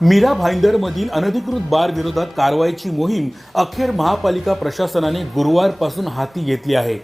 मीरा भाईंदरमधील अनधिकृत बार विरोधात कारवाईची मोहीम अखेर महापालिका प्रशासनाने गुरुवारपासून हाती घेतली आहे.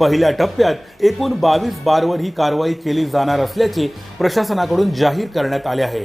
पहिल्या टप्प्यात एकूण बावीस बारवर ही कारवाई केली जाणार असल्याचे प्रशासनाकडून जाहीर करण्यात आले आहे.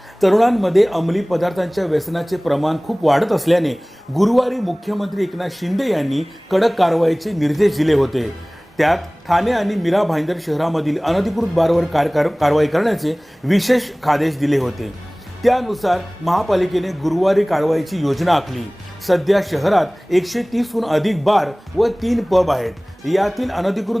तरुणांमध्ये अंमली पदार्थांच्या व्यसनाचे प्रमाण खूप वाढत असल्याने गुरुवारी मुख्यमंत्री एकनाथ शिंदे यांनी कडक कारवाईचे निर्देश दिले होते. त्यात ठाणे आणि मीरा भाईंदर शहरामधील अनधिकृत बारवर कार कार- कारवाई करण्याचे विशेष आदेश दिले होते. त्यानुसार महापालिकेने गुरुवारी कारवाईची योजना आखली. सध्या शहरात एकशे तीसहून अधिक बार व तीन पब आहेत. यातील अनधिकृत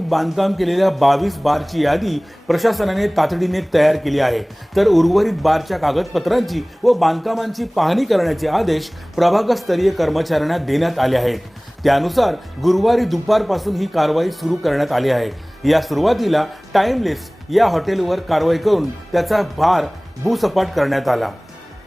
बांधकाम केलेल्या बावीस बारची यादी प्रशासनाने तातडीने तयार केली आहे. तर उर्वरित बारच्या कागदपत्रांची व बांधकामांची पाहणी करण्याचे आदेश प्रभागस्तरीय कर्मचाऱ्यांना देण्यात आले आहेत. त्यानुसार गुरुवारी दुपारपासून ही कारवाई सुरू करण्यात आली आहे. या सुरुवातीला टाइमलेस या हॉटेलवर कारवाई करून त्याचा भार भूसपाट करण्यात आला.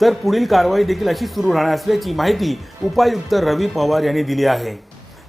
तर पुढील कारवाई देखील अशी सुरू राहणार असल्याची माहिती उपायुक्त रवी पवार यांनी दिली आहे.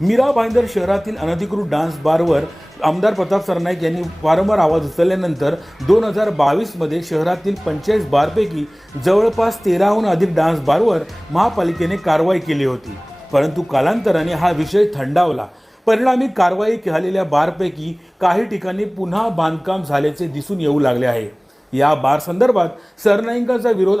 मीरा भाईंदर शहरातील अनधिकृत डान्स बारवर आमदार प्रताप सरनाईक यांनी वारंवार आवाज उचलल्यानंतर दोन हजार बावीसमध्ये शहरातील पंचेचाळीस बारपैकी जवळपास तेराहून अधिक डान्स बारवर महापालिकेने कारवाई केली होती. परंतु कालांतराने हा विषय थंडावला. परिणामी कारवाई झालेल्या बारपैकी काही ठिकाणी पुन्हा बांधकाम झाल्याचे दिसून येऊ लागले आहे. या बार संदर्भात सरनाईकांचा विरोध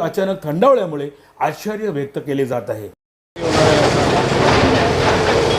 अचानक थंडावल्यामुळे आश्चर्य व्यक्त केले जात आहे.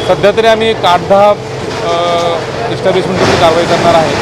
सध्या तरी आम्ही एक आठ दहा इस्टॅब्लिशमेंटची कारवाई करणार आहे.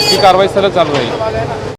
ती कारवाई सलग चालू राहील.